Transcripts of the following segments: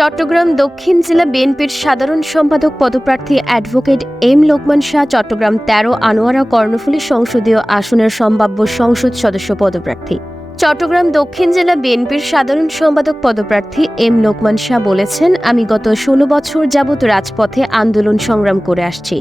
চট্টগ্রাম দক্ষিণ জেলা বিএনপির সাধারণ সম্পাদক পদপ্রার্থী অ্যাডভোকেট এম লোকমান শাহ চট্টগ্রাম তেরো আনোয়ারা কর্ণফুলী সংসদীয় আসনের সম্ভাব্য সংসদ সদস্য পদপ্রার্থী। চট্টগ্রাম দক্ষিণ জেলা বিএনপির সাধারণ সম্পাদক পদপ্রার্থী এম লোকমান শাহ বলেছেন, আমি গত ষোলো বছর যাবৎ রাজপথে আন্দোলন সংগ্রাম করে আসছি।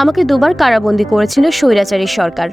আমাকে দুবার কারাবন্দী করেছিল স্বৈরাচারী সরকার।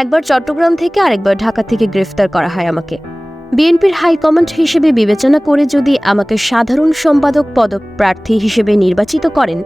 একবার চট্টগ্রাম থেকে আরেকবার ঢাকা থেকে গ্রেফতার করা হয় আমাকে। বিএনপির হাইকমান্ড হিসেবে বিবেচনা করে যদি আমাকে সাধারণ সম্পাদক পদপ্রার্থী হিসেবে নির্বাচিত করেন,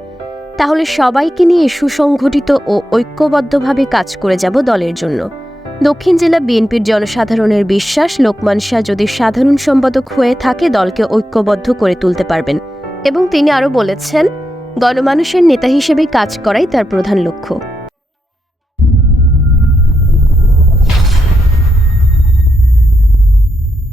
তাহলে সবাইকে নিয়ে সুসংগঠিত ও ঐক্যবদ্ধভাবে কাজ করে যাব দলের জন্য। দক্ষিণ জেলা বিএনপির জনসাধারণের বিশ্বাস লোকমান শাহ যদি সাধারণ সম্পাদক হয়ে থাকে, দলকে ঐক্যবদ্ধ করে তুলতে পারবেন। এবং তিনি আরও বলেছেন, গণমানুষের নেতা হিসেবে কাজ করাই তার প্রধান লক্ষ্য।